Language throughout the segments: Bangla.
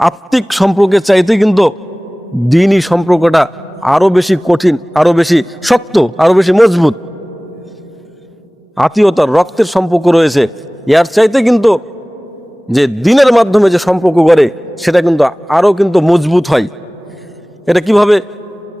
আত্মিক সম্পর্কের চাইতে কিন্তু দিনই সম্পর্কটা আরও বেশি কঠিন আরও বেশি শক্ত আরও বেশি মজবুত। আত্মীয়তার রক্তের সম্পর্ক রয়েছে। এর চাইতে কিন্তু যে দিনের মাধ্যমে যে সম্পর্ক করে সেটা কিন্তু আরও কিন্তু মজবুত হয়। এটা কীভাবে?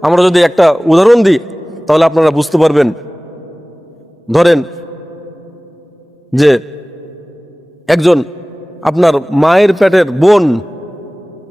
আমরা যদি একটা উদাহরণ দিই, তাহলে আপনারা বুঝতে পারবেন। ধরেন যে একজন আপনার মায়ের পেটের বোন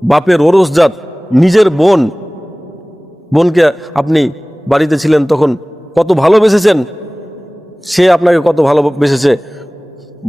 বাপের ওরসজাত নিজের বোন। বোনকে আপনি বাড়িতে ছিলেন তখন কত ভালোবেসেছেন? সে আপনাকে কত ভালোবেসেছে?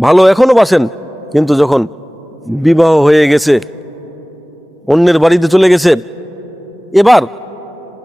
ভালো এখনও বাসেন, কিন্তু যখন বিবাহ হয়ে গেছে, অন্যের বাড়িতে চলে গেছে, এবার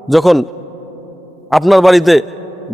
যখন আপনার বাড়িতে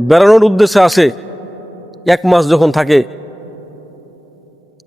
বেড়ানোর উদ্দেশ্যে আসে, এক মাস যখন থাকে,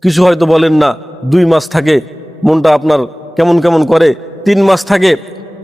কিছু হয়তো বলেন না, দুই মাস থাকে, মনটা আপনার কেমন কেমন করে তিন মাস থাকে,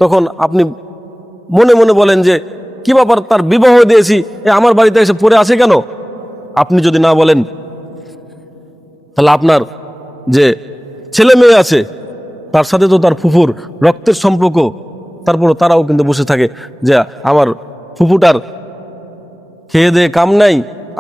তখন আপনি মনে মনে বলেন যে, কি ব্যাপার, তার বিবাহ দিয়েছি, এ আমার বাড়িতে এসে পড়ে আছে কেন? আপনি যদি না বলেন, তাহলে আপনার যে ছেলে মেয়ে আছে, তার সাথে তো তার ফুফুর রক্তের সম্পর্ক, তারপরও তারাও কিন্তু বসে থাকে যে, আমার ফুফুটার খেয়ে দেয়ে কাম নাই,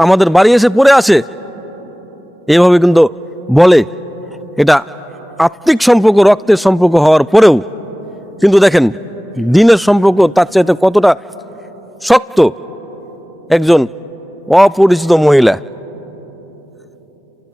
আমাদের বাড়ি এসে পড়ে আছে। এইভাবে কিন্তু বলে, এটা আত্মিক সম্পর্ক, রক্তের সম্পর্ক হওয়ার পরেও, কিন্তু দেখেন, দিনের সম্পর্ক তার চাইতে কতটা শক্ত একজন অপরিচিত মহিলা।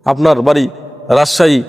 আপনার বাড়ি রাজশাহী,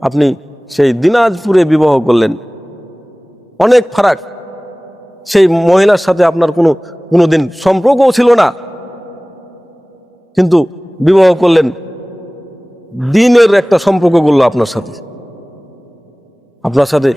আপনি সেই দিনাজপুরে বিবাহ করলেন। অনেক ফারাক। সেই মহিলার সাথে আপনার কোনো কোনো দিন সম্পর্কও ছিল না। কিন্তু বিবাহ করলেন, দিনের একটা সম্পর্ক করল আপনার সাথে। আপনার সাথে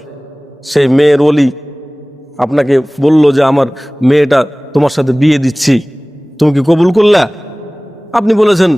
সেই মেয়ের অলি আপনাকে বলল যে আমার মেয়েটা তোমার সাথে বিয়ে দিচ্ছি। তুমি কি কবুল করলা? আপনি বলেছেন,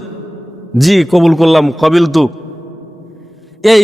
জি, কবুল করলাম, কবিল তু। এই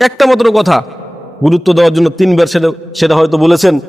একটা মাত্র কথা গুরুত্ব দেওয়ার জন্য তিনবার সেটা সেটা হয়তো বলেছেন।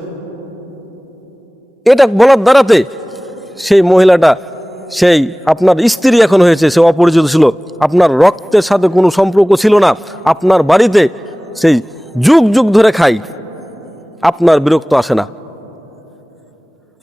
এটা বলার দ্বারাতে সেই মহিলাটা, সেই আপনার স্ত্রী এখন হয়েছে, সে অপরিচিত ছিল। আপনার রক্তের সাথে কোনো সম্পর্ক ছিল না। আপনার বাড়িতে সেই যুগ যুগ ধরে খাই, আপনার বিরক্ত আসে না।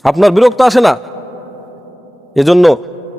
আপনার বিরক্ত আসে না? এজন্য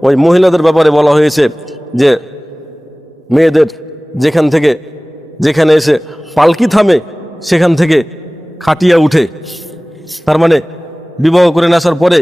ওই মহিলাদের ব্যাপারে বলা হয়েছে যে, মেয়েদের যেখান থেকে, যেখানে এসে পালকি থামে, সেখান থেকে খাটিয়া উঠে। তার মানে বিবাহ করে আসার পরে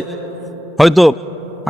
হয়তো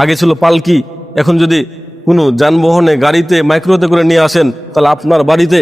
আগে ছিল পালকি, এখন যদি কোনো যানবাহনে গাড়িতে, মাইক্রোতে করে নিয়ে আসেন, তাহলে আপনার বাড়িতে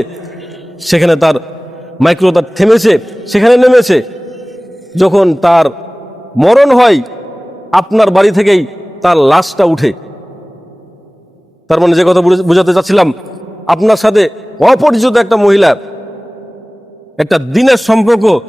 সেখানে তার মাইক্রো তার থেমেছে, সেখানে নেমেছে। যখন তার মরণ হয়, আপনার বাড়ি থেকেই তার লাশটা উঠে। তার মানে যে কথা বুঝে- বোঝাতে চাচ্ছিলাম, আপনার সাথে অপরিচিত একটা মহিলা, একটা দিনের সম্পর্ক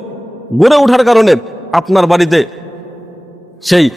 গড়ে ওঠার কারণে আপনার বাড়িতে সেই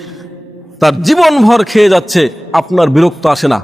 তার জীবনভর খেয়ে যাচ্ছে, আপনার বিরক্ত আসে না।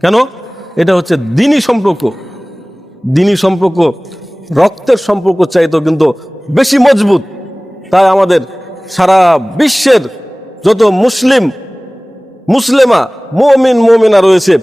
কেন? এটা হচ্ছে দিনই সম্পর্ক। দিনই সম্পর্ক রক্তের সম্পর্ক চাইতো কিন্তু বেশি মজবুত। তাই আমাদের সারা বিশ্বের যত মুসলিম, মুসলিমা, মমিন, মমিনা রয়েছে,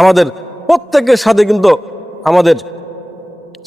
আমাদের প্রত্যেকের সাথে কিন্তু আমাদের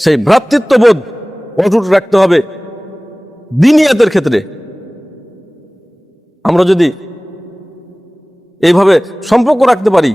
সেই ভ্রাতৃত্ববোধ অটুট রাখতে হবে দিনিয়াতের ক্ষেত্রে। আমরা যদি এইভাবে সম্পর্ক রাখতে পারি